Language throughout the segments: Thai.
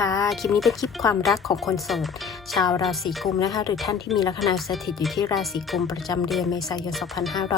ค่ะ คลิปนี้เป็นคลิปความรักของคนโสด ชาวราศีกุมนะคะ หรือท่านที่มีลัคนาสถิตอยู่ที่ราศีกุมประจำเดือนเมษายน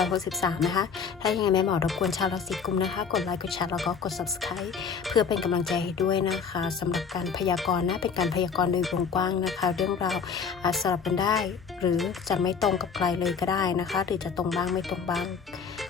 2563 นะคะ ถ้ายังไงแม่หมอรบกวนชาวราศีกุมนะคะ กดไลค์ กดแชร์ แล้วก็กด subscribe เพื่อเป็นกำลังใจให้ด้วยนะคะสำหรับการพยากรณ์นะ เป็นการพยากรณ์โดยวงกว้างนะคะ เรื่องราวอาจสลับกันได้ หรือจะไม่ตรงกับใครเลยก็ได้นะคะ หรือจะตรงบ้างไม่ตรงบ้าง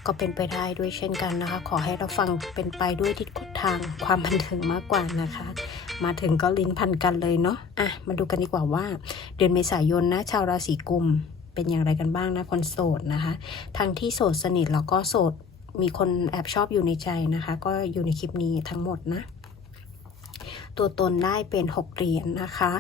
ก็เป็นไปได้ด้วยเช่นกันนะคะ ขอให้เราฟังเป็นไปด้วยทิศทางความบันเทิงมากกว่านะคะ มาถึงก็ลิ้นพันกันเลยเนาะอะมาดูกันดีกว่าว่า เดือนเมษายนนะ ชาวราศีกุมเป็นอย่างไรกันบ้างนะคนโสดนะคะ ทั้งที่โสดสนิทแล้วก็โสดมีคนแอบชอบอยู่ในใจนะคะ ก็อยู่ในคลิปนี้ทั้งหมดนะ ตัวตนได้เป็นหกเหรียญนะคะ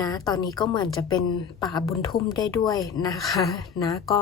นะตอนนี้ก็เหมือนจะเป็นป่าบุญทุ่มได้ด้วยนะคะนะก็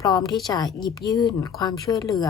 พร้อมที่จะหยิบยื่นความช่วยเหลือ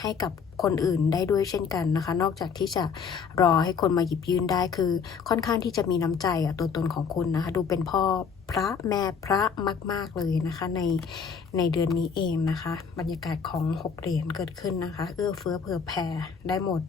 ให้กับ คนอื่นได้ด้วยเช่นกันนะคะ นอกจากที่จะรอให้คนมาหยิบยื่นได้คือ ค่อนข้างที่จะมีน้ำใจอะตัวตนของคุณนะคะ ดูเป็นพ่อพระแม่พระมาก ๆ เลยนะคะ ในในเดือนนี้เองนะคะ บรรยากาศของหกเหรียญเกิดขึ้นนะคะ เอื้อเฟื้อเผื่อแผ่ได้หมด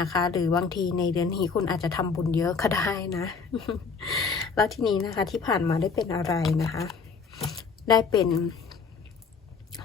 นะคะ หรือบางทีในเดือนนี้คุณอาจจะทำบุญเยอะก็ได้นะ แล้วทีนี้นะคะที่ผ่านมาได้เป็นอะไรนะคะ ได้เป็น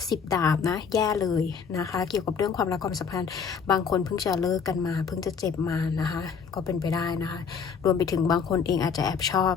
สิบดาบนะ แย่เลยนะคะ เกี่ยวกับเรื่องความรักความสัมพันธ์ บางคนเพิ่งจะเลิกกันมา เพิ่งจะเจ็บมานะคะ ก็เป็นไปได้นะคะ รวมไปถึงบางคนเองอาจจะแอบชอบ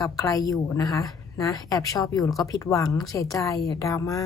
กับใครอยู่นะคะนะแอบชอบอยู่แล้วก็ผิดหวังเสียใจดราม่า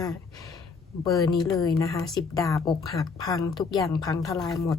เบอร์นี้เลยนะคะสิบดาบอกหักพังทุกอย่างพังทลายหมด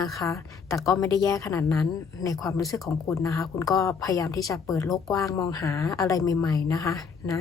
นะคะ แต่ก็ไม่ได้แย่ขนาดนั้นในความรู้สึกของคุณนะคะ คุณก็พยายามที่จะเปิดโลกกว้างมองหาอะไรใหม่ ๆนะคะนะ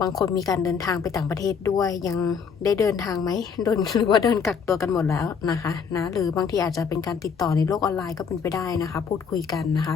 บางคนมีการเดินทางไปต่างประเทศด้วย ยังได้เดินทางไหมโดนหรือว่าเดินกักตัวกันหมดแล้วนะคะนะหรือบางทีอาจจะเป็นการติดต่อในโลกออนไลน์ก็เป็นไปได้นะคะ พูดคุยกันนะคะ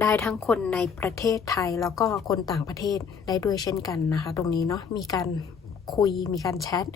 ได้ทั้งคนในประเทศไทยแล้วก็คนต่างประเทศได้ด้วยเช่นกันนะคะ ตรงนี้เนาะมีการคุย มีการแชท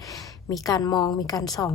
มีการมองมีการส่อง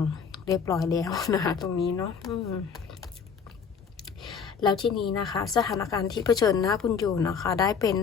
เรียบร้อยแล้วนะคะตรงนี้เนาะแล้วที่นี้นะคะ สถานการณ์ที่เผชิญหน้าคุณอยู่นะคะ ได้เป็น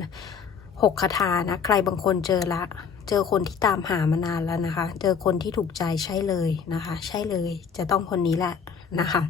หกคาถานะ ใครบางคนเจอละ เจอคนที่ตามหามานานแล้วนะคะ เจอคนที่ถูกใจใช่เลยนะคะ ใช่เลย จะต้องคนนี้แหละ นะคะ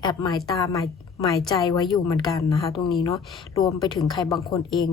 แอบหมายตาหมายหมายใจไว้อยู่เหมือนกันนะคะ ตรงนี้เนาะรวมไปถึงใครบางคนเอง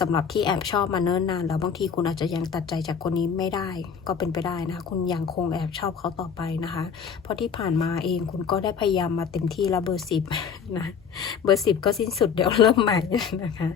สำหรับที่แอบชอบมาเนิ่นนานแล้วบางทีคุณอาจจะยังตัดใจจากคนนี้ไม่ได้ก็เป็นไปได้นะคะคุณยังคงแอบชอบเขาต่อไปนะคะ เพราะที่ผ่านมาเองคุณก็ได้พยายามมาเต็มที่แล้วเบอร์สิบนะเบอร์สิบก็สิ้นสุดเดี๋ยวเริ่มใหม่นะคะ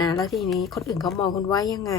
นะแล้วทีนี้คนอื่นเขามองคุณว่ายังไง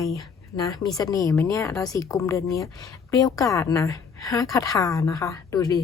นะมีเสน่ห์ไหมเนี่ยราศีกุมเดือนเนี้ยเปรี้ยวกาดนะ ห้าคาถานะคะ ดูดิ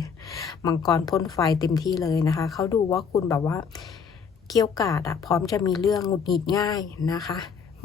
มังกรพ่นไฟเต็มที่เลยนะคะ เขาดูว่าคุณแบบว่าเกี้ยวกาดอะพร้อมจะมีเรื่องหงุดหงิดง่ายนะคะ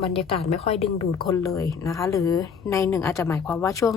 บรรยากาศไม่ค่อยดึงดูดคนเลยนะคะ หรือในหนึ่งอาจจะหมายความว่าช่วง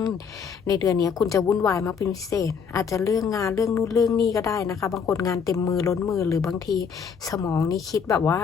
ในเดือนนี้คุณจะวุ่นวายมากเป็นพิเศษ อาจจะเรื่องงานเรื่องนู่นเรื่องนี่ก็ได้นะคะ บางคนงานเต็มมือล้นมือหรือบางทีสมองนี่คิดแบบว่า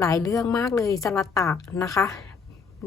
หลายเรื่องมากเลยสลัดตากนะคะ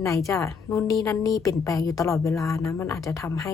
ไหนจะนู่นนี่นั่นนี่เปลี่ยนแปลงอยู่ตลอดเวลานะ มันอาจจะทำให้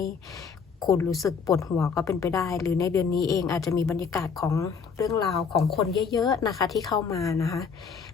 คุณรู้สึกปวดหัวก็เป็นไปได้ หรือในเดือนนี้เองอาจจะมีบรรยากาศของเรื่องราวของคนเยอะๆนะคะ ที่เข้ามานะคะ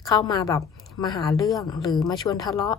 เข้ามาแบบมาหาเรื่องหรือมาชวนทะเลาะ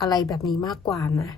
อะไรแบบนี้มากกว่านะ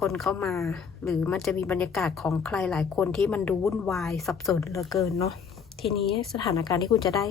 คนเข้ามา หรือมันจะมีบรรยากาศของใครหลายคนที่มันดูวุ่นวายสับสนเหลือเกินเนาะทีนี้สถานการณ์ที่คุณจะได้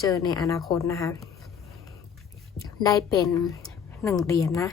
เจอในอนาคตนะคะ ได้เป็น หนึ่งเหรียญนะ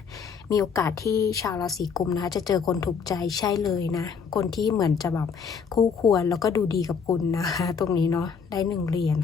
มีโอกาสที่ชาวราศีกุมนะคะจะเจอคนถูกใจใช่เลยนะ คนที่เหมือนจะแบบคู่ควรแล้วก็ดูดีกับคุณนะคะ ตรงนี้เนาะได้หนึ่งเหรียญ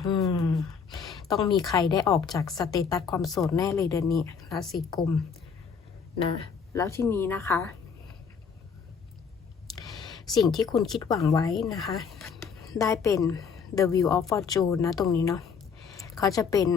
ต้องมีใครได้ออกจากสเตตัสความโสดแน่เลยเดือนนี้ราศีกุมนะแล้วที่นี้นะคะ สิ่งที่คุณคิดหวังไว้นะคะ ได้เป็น The Wheel of Fortune นะตรงนี้เนาะเขาจะเป็น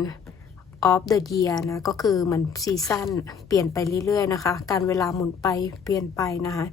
of the year นะ ก็คือเหมือนซีซั่นเปลี่ยนไปเรื่อยๆนะคะ การเวลาหมุนไปเปลี่ยนไปนะคะ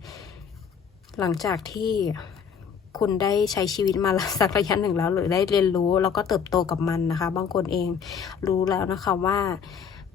หลังจากที่คุณได้ใช้ชีวิตมาสักระยะหนึ่งแล้ว หรือได้เรียนรู้แล้วก็เติบโตกับมันนะคะ บางคนเองรู้แล้วนะคะว่า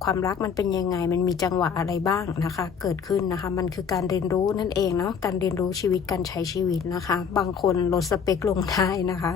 ความรักมันเป็นยังไง มันมีจังหวะอะไรบ้างนะคะ เกิดขึ้นนะคะ มันคือการเรียนรู้นั่นเองเนาะ การเรียนรู้ชีวิตการใช้ชีวิตนะคะ บางคนลดสเปคลงได้นะคะ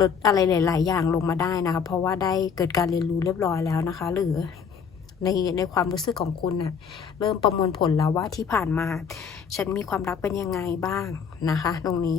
ลดอะไรหลาย ๆ อย่างลงมาได้นะคะ เพราะว่าได้เกิดการเรียนรู้เรียบร้อยแล้วนะคะ หรือในในความรู้สึกของคุณนะ่ะเริ่มประมวลผลแล้วว่าที่ผ่านมา ฉันมีความรักเป็นยังไงบ้างนะคะ ตรงนี้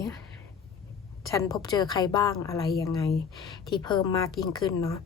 ฉันพบเจอใครบ้างอะไรยังไง ที่เพิ่มมากยิ่งขึ้นเนาะ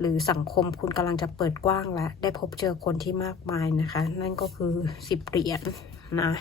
หรือสังคมคุณกำลังจะเปิดกว้างแล้วได้พบเจอคนที่มากมายนะคะ นั่นก็คือสิบเหรียญนะ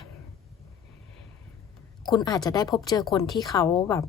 คุณอาจจะได้พบเจอคนที่เขาแบบ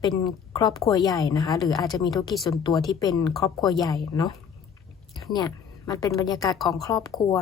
เป็นครอบครัวใหญ่นะคะ หรืออาจจะมีธุรกิจส่วนตัวที่เป็นครอบครัวใหญ่เนาะเนี่ยมันเป็นบรรยากาศของครอบครัว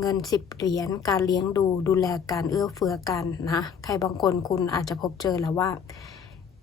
เงินสิบเหรียญการเลี้ยงดูดูแลการเอื้อเฟื้อกันนะ ใครบางคนคุณอาจจะพบเจอแล้วว่า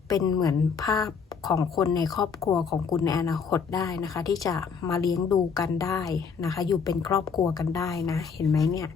เป็นเหมือนภาพของคนในครอบครัวของคุณในอนาคตได้นะคะ ที่จะมาเลี้ยงดูกันได้นะคะ อยู่เป็นครอบครัวกันได้นะ เห็นไหมเนี่ย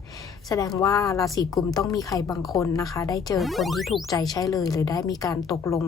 แสดงว่าราศีกุมต้องมีใครบางคนนะคะ ได้เจอคนที่ถูกใจใช่เลย หรือได้มีการตกลง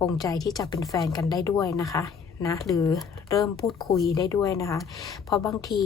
ปรงใจที่จะเป็นแฟนกันได้ด้วยนะคะ นะหรือเริ่มพูดคุยได้ด้วยนะคะ เพราะบางที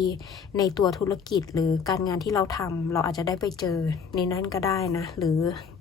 ในตัวธุรกิจหรือการงานที่เราทำเราอาจจะได้ไปเจอในนั้นก็ได้นะ หรือ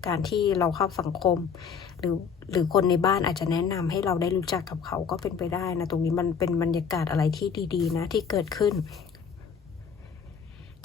การที่เราเข้าสังคม หรือหรือคนในบ้านอาจจะแนะนำให้เราได้รู้จักกับเขาก็เป็นไปได้นะ ตรงนี้มันเป็นบรรยากาศอะไรที่ดีๆนะที่เกิดขึ้น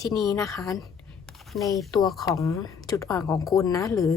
ทีนี้นะคะในตัวของจุดอ่อนของคุณนะ หรือ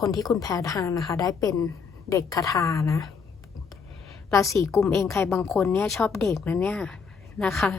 คนที่คุณแพ้ทางนะคะ ได้เป็นเด็กคาถานะ ราศีกุมเองใครบางคนเนี่ยชอบเด็กนะเนี่ยนะคะ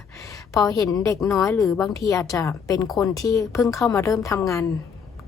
พอเห็นเด็กน้อยหรือบางทีอาจจะเป็นคนที่เพิ่งเข้ามาเริ่มทำงาน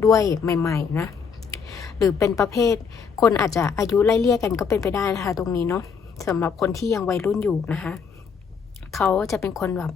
ด้วยใหม่ ๆ นะ หรือเป็นประเภท คนอาจจะอายุไล่เลี่ยกันก็เป็นไปได้นะคะ ตรงนี้เนาะสำหรับคนที่ยังวัยรุ่นอยู่นะคะเขาจะเป็นคนแบบ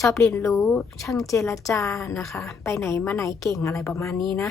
ชอบเรียนรู้ช่างเจรจานะคะ ไปไหนมาไหนเก่งอะไรประมาณนี้นะ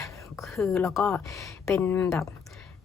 คือแล้วก็เป็นแบบ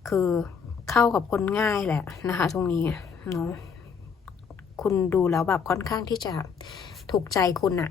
คือเข้ากับคนง่ายแหละนะคะ ตรงนี้ เนาะคุณดูแล้วแบบค่อนข้างที่จะถูกใจคุณอะ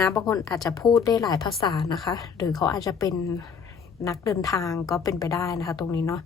นะบางคนอาจจะพูดได้หลายภาษานะคะ หรือเขาอาจจะเป็นนักเดินทางก็เป็นไปได้นะคะ ตรงนี้เนาะ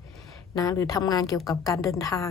นะหรือทำงานเกี่ยวกับการเดินทาง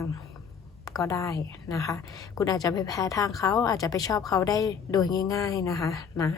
ก็ได้นะคะ คุณอาจจะไปแพ้ทางเขาอาจจะไปชอบเขาได้โดยง่าย ๆนะคะนะ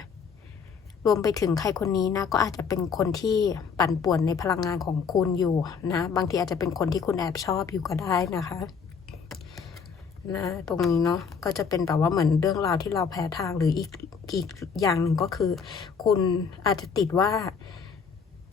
รวมไปถึงใครคนนี้นะก็อาจจะเป็นคนที่ปั่นป่วนในพลังงานของคุณอยู่นะ บางทีอาจจะเป็นคนที่คุณแอบชอบอยู่ก็ได้นะคะ นะตรงนี้เนาะก็จะเป็นแบบว่าเหมือนเรื่องราวที่เราแพ้ทางหรืออีกอีกอย่างหนึ่งก็คือ คุณอาจจะติดว่า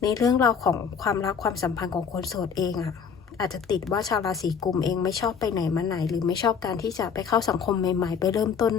ในเรื่องราวของความรักความสัมพันธ์ของคนโสดเองอะอาจจะติดว่าชาวราศีกุมเองไม่ชอบไปไหนมาไหน หรือไม่ชอบการที่จะไปเข้าสังคมใหม่ ๆ ไปเริ่มต้น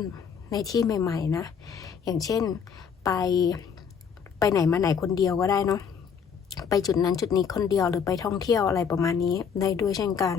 ในที่ใหม่ ๆ นะ อย่างเช่นไปไปไหนมาไหนคนเดียวก็ได้เนาะ ไปจุดนั้นจุดนี้คนเดียวหรือไปท่องเที่ยวอะไรประมาณนี้ได้ด้วยเช่นกัน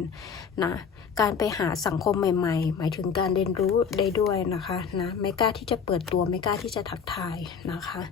นะการไปหาสังคมใหม่ ๆ หมายถึงการเรียนรู้ได้ด้วยนะคะนะไม่กล้าที่จะเปิดตัวไม่กล้าที่จะทักทายนะคะ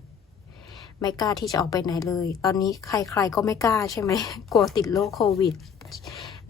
ไม่กล้าที่จะออกไปไหนเลย ตอนนี้ใครๆก็ไม่กล้าใช่ไหมกลัวติดโรคโควิด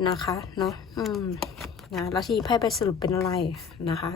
นะคะเนาะอืมนะแล้วที่ไพ่ไปสรุปเป็นอะไรนะคะ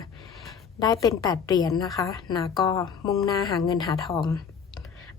ได้เป็นแปดเหรียญนนะคะนะก็มุ่งหน้าหาเงินหาทอง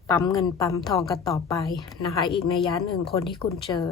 ปั๊มเงินปั๊มทองกันต่อไปนะคะ อีกในยะหนึ่งคนที่คุณเจอ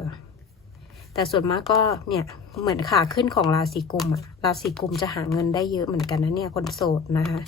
แต่ส่วนมากก็เนี่ยเหมือนขาขึ้นของราศีกุมอะราศีกุมจะหาเงินได้เยอะเหมือนกันนะเนี่ยคนโสดนะคะ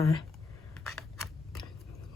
นะ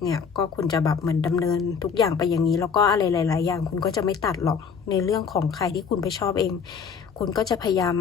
เนี่ยก็คุณจะแบบเหมือนดำเนินทุกอย่างไปอย่างนี้ แล้วก็อะไรหลาย ๆ อย่าง คุณก็จะไม่ตัดหรอกในเรื่องของใครที่คุณไปชอบเอง คุณก็จะพยายาม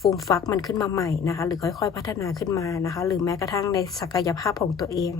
ฟูมฟักมันขึ้นมาใหม่นะคะ หรือค่อย ๆ พัฒนาขึ้นมานะคะ หรือแม้กระทั่งในศักยภาพของตัวเอง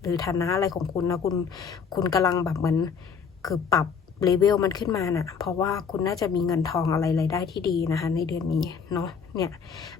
หรือฐานะอะไรของคุณนะคุณคุณกำลังแบบเหมือนคือปรับเลเวลมันขึ้นมาน่ะ เพราะว่าคุณน่าจะมีเงินทองอะไรรายได้ที่ดีนะคะ ในเดือนนี้เนาะเนี่ย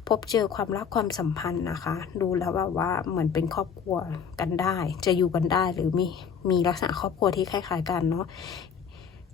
พบเจอความรักความสัมพันธ์นะคะ ดูแล้วแบบว่าเหมือนเป็นครอบครัวกันได้ จะอยู่กันได้หรือมีมีลักษณะครอบครัวที่คล้ายๆกันเนาะ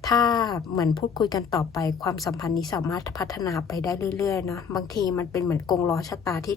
ถ้าเหมือนพูดคุยกันต่อไปความสัมพันธ์นี้สามารถพัฒนาไปได้เรื่อยๆนะบางทีมันเป็นเหมือนกงล้อชะตาที่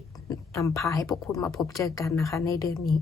นำพาให้พวกคุณมาพบเจอกันนะคะ ในเดือนนี้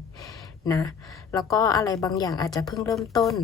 นะ แล้วก็อะไรบางอย่างอาจจะเพิ่งเริ่มต้น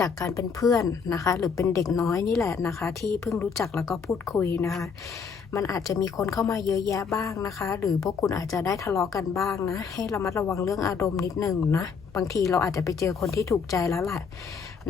จากการเป็นเพื่อนนะคะ หรือเป็นเด็กน้อยนี่แหละนะคะ ที่เพิ่งรู้จักแล้วก็พูดคุยนะคะ มันอาจจะมีคนเข้ามาเยอะแยะบ้างนะคะ หรือพวกคุณอาจจะได้ทะเลาะกันบ้างนะ ให้ระมัดระวังเรื่องอารมณ์นิดหนึ่งนะ บางทีเราอาจจะไปเจอคนที่ถูกใจแล้วแหละ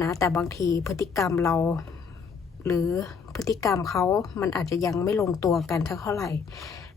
นะ แต่บางทีพฤติกรรมเรา หรือพฤติกรรมเขามันอาจจะยังไม่ลงตัวกันเท่าไหร่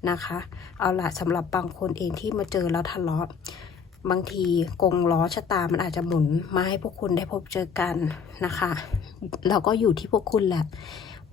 นะคะ เอาละสำหรับบางคนเองที่มาเจอแล้วทะเลาะ บางทีกงล้อชะตามันอาจจะหมุนมาให้พวกคุณได้พบเจอกันนะคะเราก็อยู่ที่พวกคุณแหละ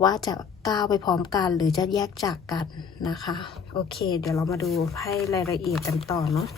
ว่าจะก้าวไปพร้อมกันหรือจะแยกจากกันนะคะ โอเค เดี๋ยวเรามาดูให้รายละเอียดกันต่อเนาะ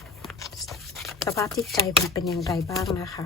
สภาพจิตใจมันเป็นอย่างไรบ้างนะคะ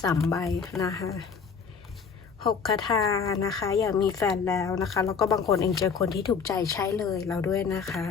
สามใบนะคะหกคาถานะคะ อยากมีแฟนแล้วนะคะ แล้วก็บางคนเองเจอคนที่ถูกใจใช้เลยเราด้วยนะคะ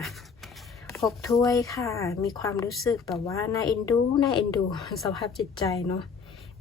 หกถ้วยค่ะ มีความรู้สึกแบบว่าน่าเอ็นดู น่าเอ็นดู สภาพจิตใจเนาะ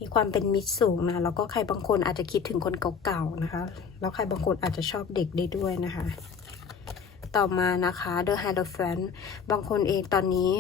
มีความเป็นมิตรสูงนะ แล้วก็ใครบางคนอาจจะคิดถึงคนเก่าๆนะคะ แล้วใครบางคนอาจจะชอบเด็กได้ด้วยนะคะ ต่อมานะคะ The Hierophant บางคนเองตอนนี้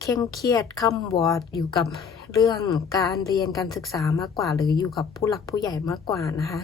เคร่งเครียดข้ามวอดอยู่กับเรื่องการเรียนการศึกษามากกว่า หรืออยู่กับผู้หลักผู้ใหญ่มากกว่านะคะ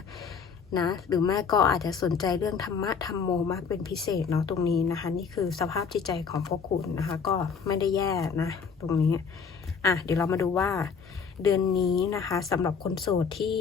นะ หรือแม่ก็อาจจะสนใจเรื่องธรรมะธรรมโมมากเป็นพิเศษเนาะตรงนี้นะคะ นี่คือสภาพจิตใจของพวกคุณนะคะ ก็ไม่ได้แย่นะ ตรงนี้อะเดี๋ยวเรามาดูว่า เดือนนี้นะคะสำหรับคนโสดที่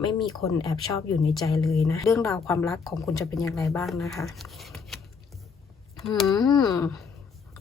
ไม่มีคนแอบชอบอยู่ในใจเลยนะ เรื่องราวความรักของคุณจะเป็นอย่างไรบ้างนะคะ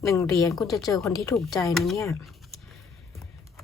หนึ่งเหรียญคุณจะเจอคนที่ถูกใจนะเนี่ย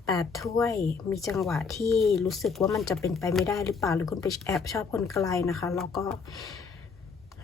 แปดถ้วย มีจังหวะที่รู้สึกว่ามันจะเป็นไปไม่ได้หรือเปล่า หรือคุณไปแอบชอบคนไกลนะคะ แล้วก็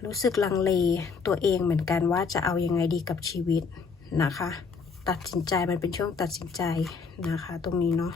รู้สึกลังเลตัวเองเหมือนกันว่าจะเอายังไงดีกับชีวิตนะคะ ตัดสินใจมันเป็นช่วงตัดสินใจนะคะ ตรงนี้เนาะ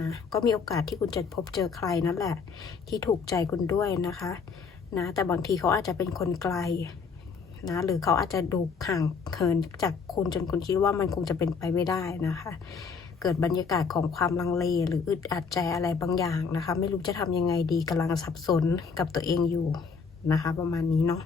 นะก็มีโอกาสที่คุณจะพบเจอใครนั่นแหละ ที่ถูกใจคุณด้วยนะคะนะแต่บางทีเขาอาจจะเป็นคนไกลนะหรือเขาอาจจะดูห่างเขินจากคุณจนคุณคิดว่ามันคงจะเป็นไปไม่ได้นะคะ เกิดบรรยากาศของความลังเล หรืออึดอัดใจอะไรบางอย่างนะคะ ไม่รู้จะทำยังไงดีกำลังสับสนกับตัวเองอยู่นะคะ ประมาณนี้เนาะ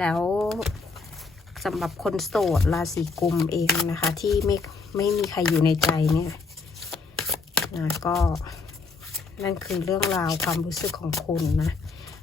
แล้วสำหรับคนโสดราศีกุมเองนะคะ ที่ไม่ไม่มีใครอยู่ในใจเนี่ยนะก็นั่นคือเรื่องราวความรู้สึกของคุณนะ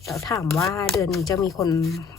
แล้วถามว่าเดือนนี้จะมีคน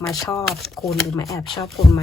มาชอบคุณหรือมาแอบชอบคุณไหม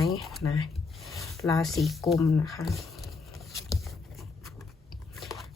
นะราศีกุมนะคะ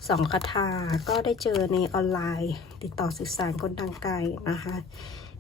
สองคาถาก็ได้เจอในออนไลน์ ติดต่อสื่อสารคนทางไกลนะคะ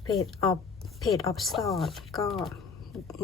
เพจออฟเพจออฟสอดก็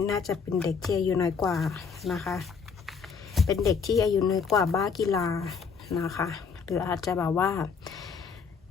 น่าจะเป็นเด็กที่อายุน้อยกว่านะคะ เป็นเด็กที่อายุน้อยกว่าบ้ากีฬานะคะ หรืออาจจะแบบว่า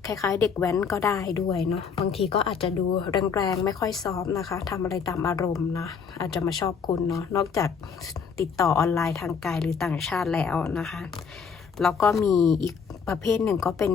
คล้ายๆ เด็กแว้นก็ได้ด้วยเนาะ บางทีก็อาจจะดูแรงๆ ไม่ค่อยซอฟนะคะ ทำอะไรตามอารมณ์นะ อาจจะมาชอบคุณเนาะ นอกจากติดต่อออนไลน์ทางไกลหรือต่างชาติแล้วนะคะ แล้วก็มีอีกประเภทหนึ่งก็เป็น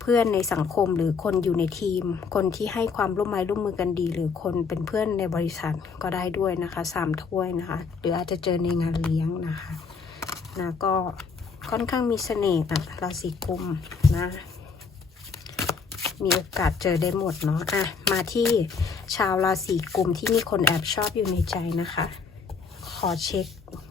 เพื่อนในสังคมหรือคนอยู่ในทีม คนที่ให้ความร่วมไม้ร่วมมือกันดี หรือคนเป็นเพื่อนในบริษัทก็ได้ด้วยนะคะสามถ้วยนะคะ หรืออาจจะเจอในงานเลี้ยงนะคะนะก็ค่อนข้างมีเสน่ห์นะราศีกุมนะมีโอกาสเจอได้หมดเนาะอะ มาที่ชาวราศีกุมที่มีคนแอบชอบอยู่ในใจนะคะ ขอเช็ค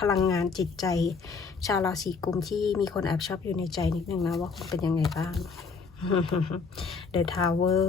พลังงานจิตใจ ชาวราศีกุมที่มีคนแอบชอบอยู่ในใจนิดนึงนะว่าคุณเป็นยังไงบ้าง The Tower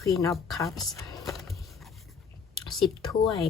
Queen of Cups สิบถ้วย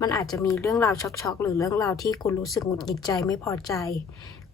มันอาจจะมีเรื่องราวช็อกๆ หรือเรื่องราวที่คุณรู้สึกหงุดหงิดใจไม่พอใจ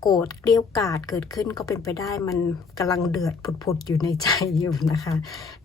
โกรธเกลี้ยวกาดเกิดขึ้นก็เป็นไปได้มันกำลังเดือดผุดๆ อยู่ในใจอยู่นะคะ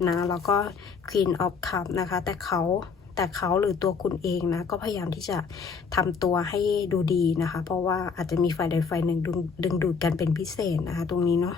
นะแล้วก็ Queen of Cup นะคะ แต่เขา แต่เขาหรือตัวคุณเองนะ ก็พยายามที่จะทำตัวให้ดูดีนะคะ เพราะว่าอาจจะมีฝ่ายใดฝ่ายหนึ่งดึงดึงดูดกันเป็นพิเศษนะคะ ตรงนี้เนาะ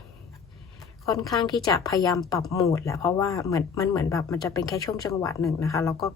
ค่อนข้างที่จะพยายามปรับโหมดแหละเพราะว่าเหมือนมันเหมือนแบบมันจะเป็นแค่ช่วงจังหวะหนึ่งนะคะ แล้วก็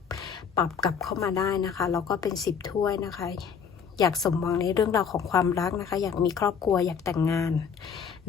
ปรับกลับเข้ามาได้นะคะ แล้วก็เป็นสิบถ้วยนะคะ อยากสมหวังในเรื่องราวของความรักนะคะ อยากมีครอบครัวอยากแต่งงาน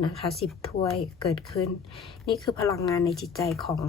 นะคะสิบถ้วยเกิดขึ้น นี่คือพลังงานในจิตใจของ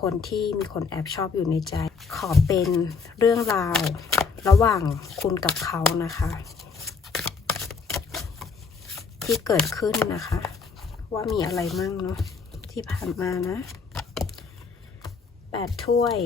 คนที่มีคนแอบชอบอยู่ในใจ ขอเป็นเรื่องราวระหว่างคุณกับเขานะคะ ที่เกิดขึ้นนะคะ ว่ามีอะไรมั่งเนาะที่ผ่านมานะแปดถ้วย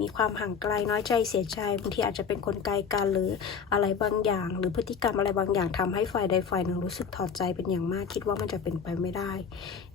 มีความห่างไกลน้อยใจเสียใจบางทีอาจจะเป็นคนไกลกันหรืออะไรบางอย่าง หรือพฤติกรรมอะไรบางอย่างทำให้ฝ่ายใดฝ่ายหนึ่งรู้สึกถอดใจเป็นอย่างมากคิดว่ามันจะเป็นไปไม่ได้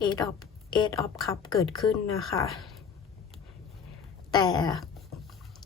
eight of eight of cup เกิดขึ้นนะคะ แต่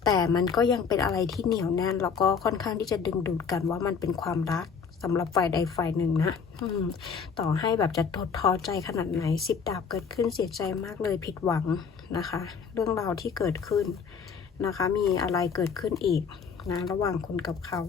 แต่มันก็ยังเป็นอะไรที่เหนียวแน่น แล้วก็ค่อนข้างที่จะดึงดูดกันว่ามันเป็นความรักสำหรับฝ่ายใดฝ่ายหนึ่งนะต่อให้แบบจะทดท้อใจขนาดไหนสิบดาบเกิดขึ้นเสียใจมากเลยผิดหวัง นะคะ เรื่องราวที่เกิดขึ้นนะคะ มีอะไรเกิดขึ้นอีกนะระหว่างคุณกับเขา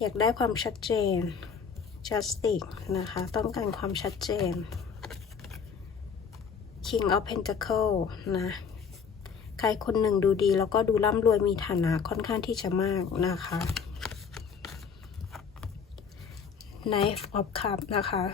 อยากได้ความชัดเจน justice นะคะ ต้องการความชัดเจน King of Pentacle นะใครคนหนึ่งดูดีแล้วก็ดูร่ำรวยมีฐานะค่อนข้างที่จะมากนะคะ Knife of Cup นะคะ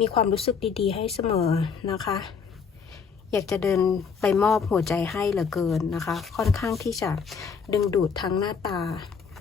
มีความรู้สึกดีๆ ให้เสมอนะคะ อยากจะเดินไปมอบหัวใจให้เหลือเกินนะคะ ค่อนข้างที่จะดึงดูดทั้งหน้าตา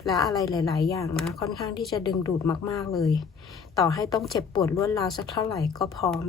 และอะไรหลาย ๆ อย่างนะ ค่อนข้างที่จะดึงดูดมาก ๆ เลย ต่อให้ต้องเจ็บปวดรวดราวสักเท่าไหร่ก็พร้อม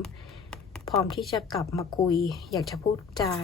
พร้อมที่จะกลับมาคุย อยากจะพูดจา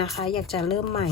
นะคะ อยากจะเริ่มใหม่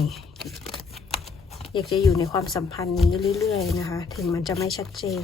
อยากจะอยู่ในความสัมพันธ์นี้เรื่อย ๆ นะคะ ถึงมันจะไม่ชัดเจน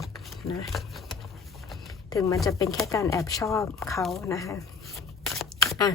นะ ถึงมันจะเป็นแค่การแอบชอบเขานะคะอะ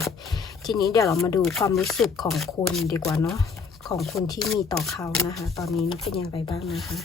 ทีนี้เดี๋ยวเรามาดูความรู้สึกของคุณดีกว่าเนาะของคุณที่มีต่อเขานะคะ ตอนนี้เป็นอย่างไรบ้างนะคะ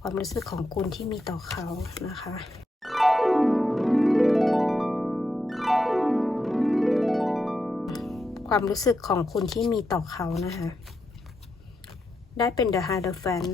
ความรู้สึกของคุณที่มีต่อเขานะคะความรู้สึกของคุณที่มีต่อเขานะคะ ได้เป็น The Hard f a n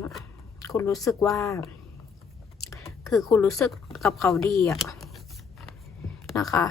คุณรู้สึกว่า คือคุณรู้สึกกับเขาดีอะนะคะ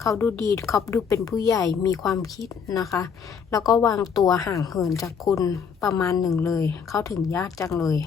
เขาดูดีเขาดูเป็นผู้ใหญ่มีความคิดนะคะ แล้วก็วางตัวห่างเหินจากคุณประมาณหนึ่งเลย เข้าถึงยากจังเลย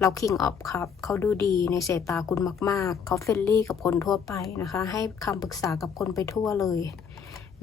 เราคิงออฟครับ เขาดูดีในสายตาคุณมาก ๆ เขาเฟรนลี่กับคนทั่วไปนะคะ ให้คำปรึกษากับคนไปทั่วเลย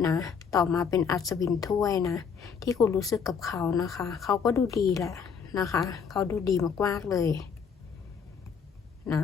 นะ ต่อมาเป็นอัศวินถ้วยนะ ที่คุณรู้สึกกับเขานะคะ เขาก็ดูดีแหละนะคะ เขาดูดีมาก ๆ เลย นะ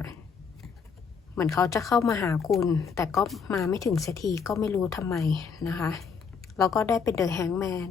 เหมือนเขาจะเข้ามาหาคุณ แต่ก็มาไม่ถึงสักทีก็ไม่รู้ทำไมนะคะแล้วก็ได้เป็นเดอะแฮงแมน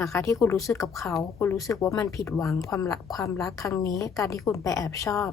นะคะ ที่คุณรู้สึกกับเขา คุณรู้สึกว่ามันผิดหวังความรักความรักครั้งนี้ การที่คุณไปแอบชอบ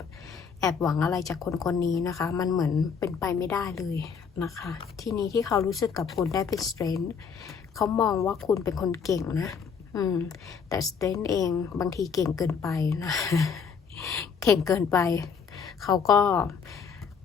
แอบหวังอะไรจากคนคนนี้นะคะ มันเหมือนเป็นไปไม่ได้เลยนะคะ ทีนี้ที่เขารู้สึกกับคุณได้เป็นสเตรนท์เขามองว่าคุณเป็นคนเก่งนะ อืม แต่สเตรนท์เองบางทีเก่งเกินไปนะ เก่งเกินไป เขาก็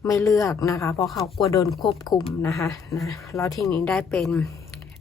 ไม่เลือกนะคะ เพราะเขากลัวโดนควบคุมนะคะนะแล้วทีนี้ได้เป็น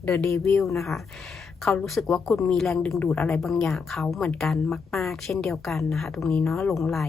The Devil นะคะเขารู้สึกว่าคุณมีแรงดึงดูดอะไรบางอย่างเขาเหมือนกันมาก ๆ เช่นเดียวกันนะคะ ตรงนี้เนาะหลงไหล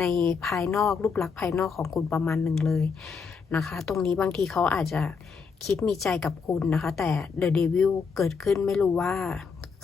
ในภายนอกรูปลักษณ์ภายนอกของคุณประมาณหนึ่งเลยนะคะ ตรงนี้บางทีเขาอาจจะคิดมีใจกับคุณนะคะ แต่ The Devil เกิดขึ้นไม่รู้ว่า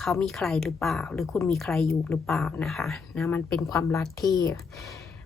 เขามีใครหรือเปล่า หรือคุณมีใครอยู่หรือเปล่านะคะนะมันเป็นความรักที่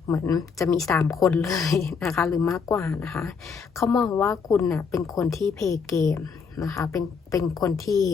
เหมือนจะมีสามคนเลยนะคะ หรือมากกว่านะคะเขามองว่าคุณน่ะเป็นคนที่เพย์เกมนะคะเป็นเป็นคนที่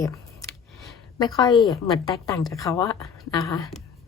ไม่ค่อยเหมือนแตกต่างจากเขาอะนะคะ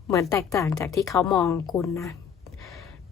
เหมือนแตกต่างจากที่เขามองคุณนะ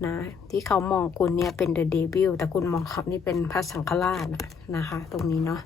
นะที่เขามองคุณเนี่ยเป็นเดอะเดวิลแต่คุณมองเขานี่เป็นพระสังฆราชนะนะคะ ตรงนี้เนาะ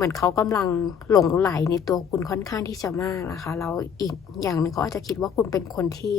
เหมือนเขากำลังหลงไหลในตัวคุณค่อนข้างที่จะมากนะคะแล้วอีกอย่างหนึ่งเขาอาจจะคิดว่าคุณเป็นคนที่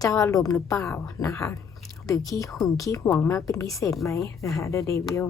เจ้าอารมณ์หรือเปล่านะคะ หรือขี้หึงขี้หวงมากเป็นพิเศษไหมนะคะ The Devil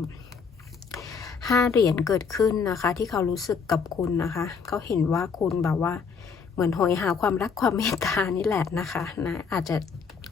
ห้าเหรียญเกิดขึ้นนะคะ ที่เขารู้สึกกับคุณนะคะ เขาเห็นว่าคุณแบบว่าเหมือนโหยหาความรักความเมตตานี่แหละนะคะนะอาจจะ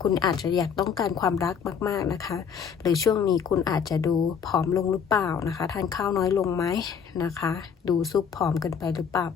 คุณอาจจะอยากต้องการความรักมาก ๆนะคะ หรือช่วงนี้คุณอาจจะดูผอมลงหรือเปล่านะคะทานข้าวน้อยลงไหมนะคะ ดูซุปผอมเกินไปหรือเปล่า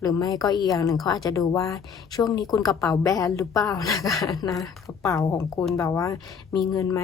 หรือไม่ก็อีกอย่างหนึ่งเขาอาจจะดูว่าช่วงนี้คุณกระเป๋าแบนหรือเปล่านะคะนะกระเป๋าของคุณแบบว่า มีเงินไหม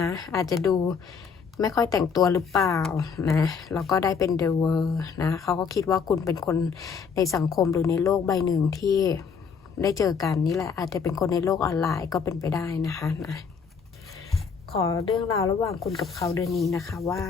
นะ อาจจะดูไม่ค่อยแต่งตัวหรือเปล่านะแล้วก็ได้เป็น The World นะเขาก็คิดว่าคุณเป็นคนในสังคมหรือในโลกใบหนึ่งที่ ได้เจอกันนี่แหละอาจจะเป็นคนในโลกออนไลน์ก็เป็นไปได้นะคะนะขอเรื่องราวระหว่างคุณกับเขาเดือนนี้นะคะ ว่า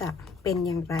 จะเป็นอย่างไร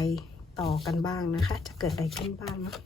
ต่อกันบ้างนะคะ จะเกิดอะไรขึ้นบ้างเนาะ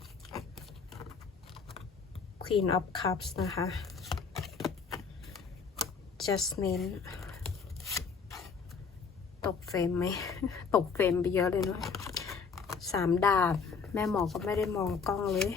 Queen of Cups นะคะ Jasmine ตกเฟรมไหม ตกเฟรมไปเยอะเลยเนาะสามดาบ แม่หมอก็ไม่ได้มองกล้องเลย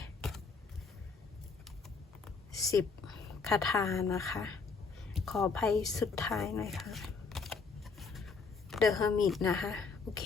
สิบคาถานะคะ ขอภัยสุดท้ายหน่อยค่ะ The Hermit นะคะ โอเค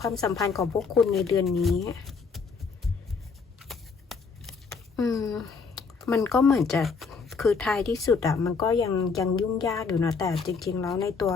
ความสัมพันธ์ของพวกคุณในเดือนนี้ อืม มันก็เหมือนจะ คือท้ายที่สุดอะมันก็ยังยังยุ่งยากอยู่นะ แต่จริง ๆ แล้วในตัว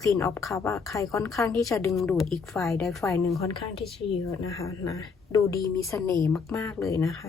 Queen of Cup อะใครค่อนข้างที่จะดึงดูดอีกฝ่ายใดฝ่ายหนึ่งค่อนข้างที่จะเยอะนะคะนะดูดีมีเสน่ห์มาก ๆ เลยนะคะ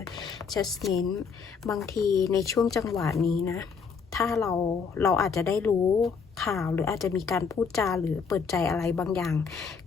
just เน้นบางทีในช่วงจังหวะนี้นะ ถ้าเราเราอาจจะได้รู้ข่าวหรืออาจจะมีการพูดจาหรือเปิดใจอะไรบางอย่าง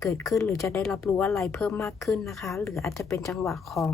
เกิดขึ้นหรือจะได้รับรู้อะไรเพิ่มมากขึ้นนะคะ หรืออาจจะเป็นจังหวะของ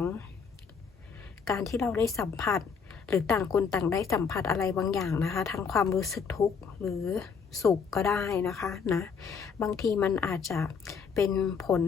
การที่เราได้สัมผัส หรือต่างคนต่างได้สัมผัสอะไรบางอย่างนะคะ ทั้งความรู้สึกทุกข์หรือสุขก็ได้นะคะนะบางทีมันอาจจะเป็นผล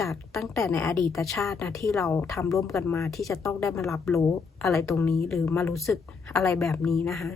จากตั้งแต่ในอดีตชาตินะที่เราทำร่วมกันมาที่จะต้องได้มารับรู้อะไรตรงนี้ หรือมารู้สึกอะไรแบบนี้นะคะ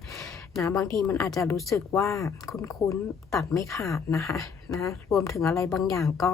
นะบางทีมันอาจจะรู้สึกว่าคุ้นๆตัดไม่ขาดนะคะนะรวมถึงอะไรบางอย่างก็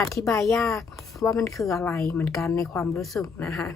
อธิบายยากว่ามันคืออะไรเหมือนกันในความรู้สึกนะคะ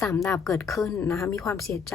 สามดาบเกิดขึ้นนะคะ มีความเสียใจ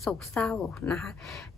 โศกเศร้านะคะ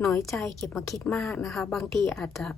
น้อยใจเก็บมาคิดมากนะคะ บางทีอาจจะ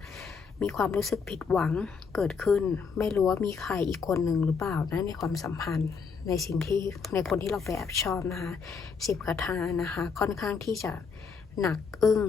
มีความรู้สึกผิดหวังเกิดขึ้น ไม่รู้ว่ามีใครอีกคนหนึ่งหรือเปล่านะในความสัมพันธ์ในสิ่งที่ในคนที่เราไปแอบชอบนะคะสิบคาถานะคะ ค่อนข้างที่จะหนักอึ้ง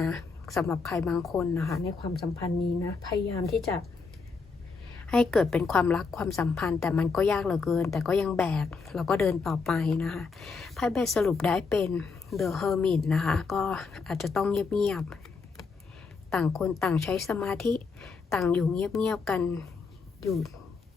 นะสำหรับใครบางคนนะคะ ในความสัมพันธ์นี้นะ พยายามที่จะ ให้เกิดเป็นความรักความสัมพันธ์ แต่มันก็ยากเหลือเกิน แต่ก็ยังแบกแล้วก็เดินต่อไปนะคะไพ่ใบสรุปได้เป็น The Hermit นะคะ ก็อาจจะต้องเงียบๆ ต่างคนต่างใช้สมาธิต่างอยู่เงียบๆกันอยู่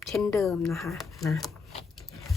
เช่นเดิมนะคะนะ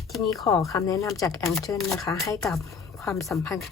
ทีนี้ขอคำแนะนำจากแองเจิลนะคะ ให้กับความสัมพันธ์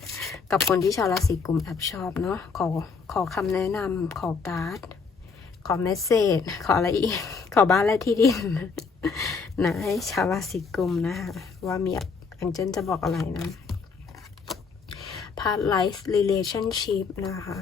กับคนที่ชาวราศีกุมแอบชอบเนาะขอขอคำแนะนำขอการ์ด ขอเมสเซจขออะไรอีก ขอบ้านและที่ดินนะให้ชาวราศีกุมนะคะว่ามีแองเจิลจะบอกอะไรนะ Part Life Relationship นะคะ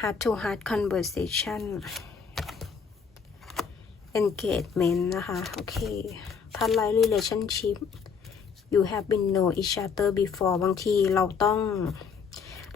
Heart to Heart Conversation Engagement นะคะ โอเค Part Life Relationship you have been know each other before บางทีเราต้อง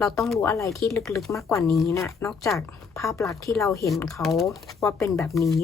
เราต้องรู้อะไรที่ลึกๆมากกว่านี้นะ นอกจากภาพลักษณ์ที่เราเห็นเขาว่าเป็นแบบนี้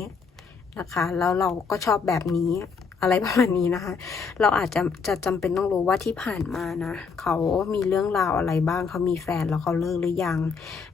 นะคะ แล้วเราก็ชอบแบบนี้อะไรประมาณนี้นะคะ เราอาจจะจะจำเป็นต้องรู้ว่าที่ผ่านมานะ เขามีเรื่องราวอะไรบ้าง เขามีแฟนแล้วเขาเลิกหรือยัง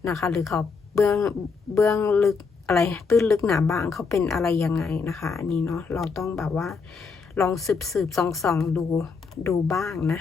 นะคะ หรือเขาเบื้องเบื้องลึกอะไรตื้นลึกหนาบางเขาเป็นอะไรยังไงนะคะอันนี้เนาะเราต้องแบบว่า ลองสืบสืบสองสองดูดูบ้างนะ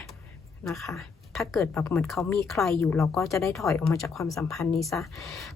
นะคะ ถ้าเกิดแบบเหมือนเขามีใครอยู่ เราก็จะได้ถอยออกมาจากความสัมพันธ์นี้ซะ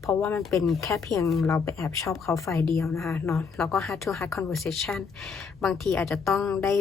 เพราะว่ามันเป็นแค่เพียงเราไปแอบชอบเขาฝ่ายเดียวนะคะเนาะแล้วก็ hard to hard conversation บางทีอาจจะต้องได้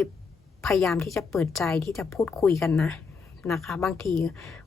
พยายามที่จะเปิดใจที่จะพูดคุยกันนะนะคะ บางที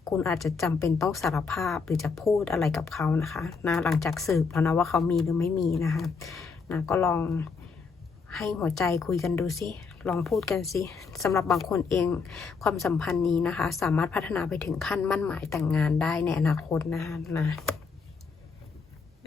คุณอาจจะจำเป็นต้องสารภาพหรือจะพูดอะไรกับเขานะคะนะหลังจากสืบแล้วนะว่าเขามีหรือไม่มีนะคะนะก็ลองให้หัวใจคุยกันดูสิ ลองพูดกันสิสำหรับบางคนเองความสัมพันธ์นี้นะคะ สามารถพัฒนาไปถึงขั้นมั่นหมายแต่งงานได้ในอนาคตนะคะนะ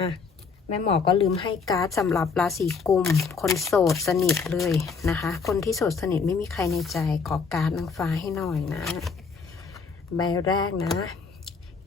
อะแม่หมอก็ลืมให้การ์ดสำหรับราศีกุม คนโสดสนิทเลยนะคะ คนที่โสดสนิทไม่มีใครในใจขอการ์ดนางฟ้าให้หน่อยนะ ใบแรกนะ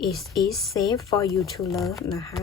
is it safe for you to love นะคะ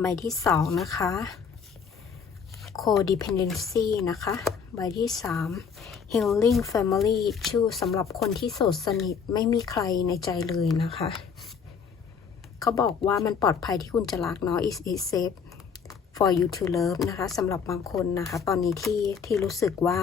ใบที่สองนะคะ codependency นะคะ ใบที่ 3 healing family issue สำหรับคนที่โสดสนิทไม่มีใครในใจเลยนะคะ เขาบอกว่ามันปลอดภัยที่คุณจะรักเนาะ is it safe for you to love นะคะสำหรับบางคนนะคะ ตอนนี้ที่ที่รู้สึกว่า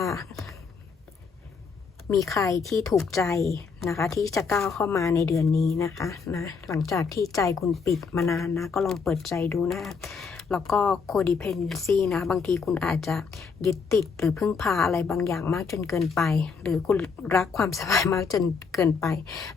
มีใครที่ถูกใจนะคะ ที่จะก้าวเข้ามาในเดือนนี้นะคะนะหลังจากที่ใจคุณปิดมานานนะก็ลองเปิดใจดูนะแล้วก็ codependency นะ บางทีคุณอาจจะยึดติดหรือพึ่งพาอะไรบางอย่างมากจนเกินไป หรือคุณรักความสบายมากจนเกินไป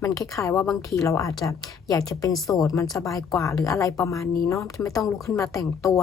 มันคล้ายๆว่าบางทีเราอาจจะอยากจะเป็นโสดมันสบายกว่า หรืออะไรประมาณนี้เนาะไม่ต้องลุกขึ้นมาแต่งตัว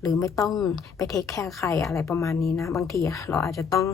หรือไม่ต้องไปเทคแคร์ใครอะไรประมาณนี้นะ บางทีเราอาจจะต้อง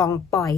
ลองปล่อย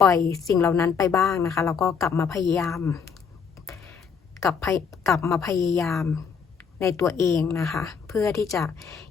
ปล่อยสิ่งเหล่านั้นไปบ้างนะคะแล้วก็กลับมาพยายามกลับกลับมาพยายามในตัวเองนะคะ เพื่อที่จะ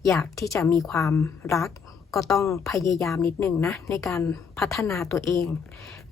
อยากที่จะมีความรักก็ต้องพยายามนิดหนึ่งนะ ในการพัฒนาตัวเอง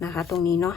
นะคะ ตรงนี้เนาะ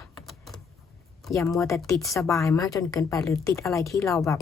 อย่ามัวแต่ติดสบายมากจนเกินไป หรือติดอะไรที่เราแบบ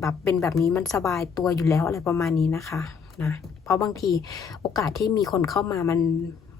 แบบเป็นแบบนี้มันสบายตัวอยู่แล้วอะไรประมาณนี้นะคะนะเพราะบางทีโอกาสที่มีคนเข้ามามัน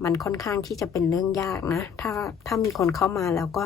มันค่อนข้างที่จะเป็นเรื่องยากนะ ถ้าถ้ามีคนเข้ามาแล้วก็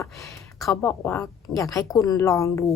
เขาบอกว่าอยากให้คุณลองดู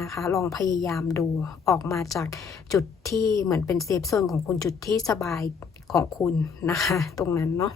นะคะ ลองพยายามดูออกมาจากจุดที่เหมือนเป็นเซฟโซนของคุณจุดที่สบายของคุณนะคะ ตรงนั้นเนาะ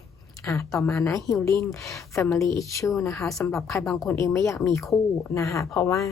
อะต่อมานะ healing family issue นะคะสำหรับใครบางคนเองไม่อยากมีคู่นะคะ เพราะว่า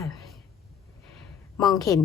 มองเห็น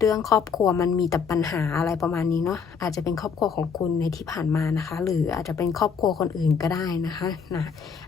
เรื่องครอบครัวมันมีแต่ปัญหาอะไรประมาณนี้เนาะอาจจะเป็นครอบครัวของคุณในที่ผ่านมานะคะ หรืออาจจะเป็นครอบครัวคนอื่นก็ได้นะคะนะ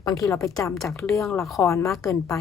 บางทีเราไปจำจากเรื่องละครมากเกินไป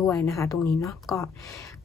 ด้วยนะคะ ตรงนี้เนาะก็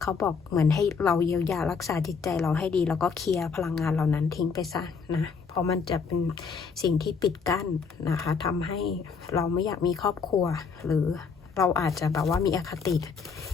เขาบอกเหมือนให้เราเยียวยารักษาจิตใจเราให้ดี แล้วก็เคลียร์พลังงานเหล่านั้นทิ้งไปซะนะเพราะมันจะเป็นสิ่งที่ปิดกั้นนะคะทำให้เราไม่อยากมีครอบครัวหรือเราอาจจะแบบว่ามีอคติ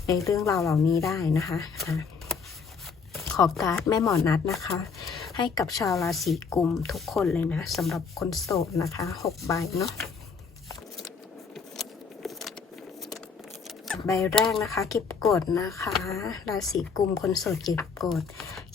ในเรื่องราวเหล่านี้ได้นะคะ ขอการ์ดแม่หมอนัดนะคะ ให้กับชาวราศีกุมทุกคนเลยนะสำหรับคนโสดนะคะหกใบเนาะใบแรกนะคะเก็บกดนะคะ ราศีกุมคนโสดเก็บกด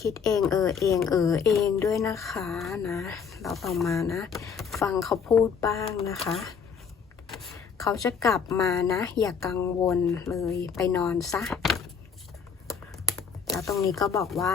คิดเองเออเองเออเองด้วยนะคะนะ เราต่อมานะ ฟังเขาพูดบ้างนะคะ เขาจะกลับมานะ อย่ากกังวลเลยไปนอนซะ แล้วตรงนี้ก็บอกว่า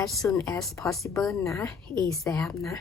as soon as possible นะ ASAP นะ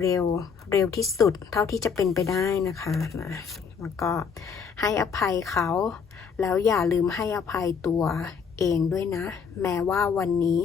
เร็ว เร็วที่สุดเท่าที่จะเป็นไปได้นะคะนะแล้วก็ให้อภัยเขา แล้วอย่าลืมให้อภัยตัวเองด้วยนะ แม้ว่าวันนี้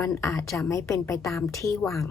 มันอาจจะไม่เป็นไปตามที่หวัง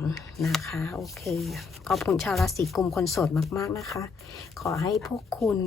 นะคะ โอเค ขอบคุณชาวราศีกุมคนโสดมาก ๆ นะคะ ขอให้พวกคุณ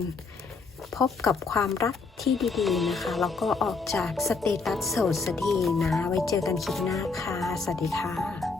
พบกับความรักที่ดีๆนะคะ แล้วก็ออกจากสเตตัสโสดสักทีนะ ไว้เจอกันคลิปหน้าค่ะ สวัสดีค่ะ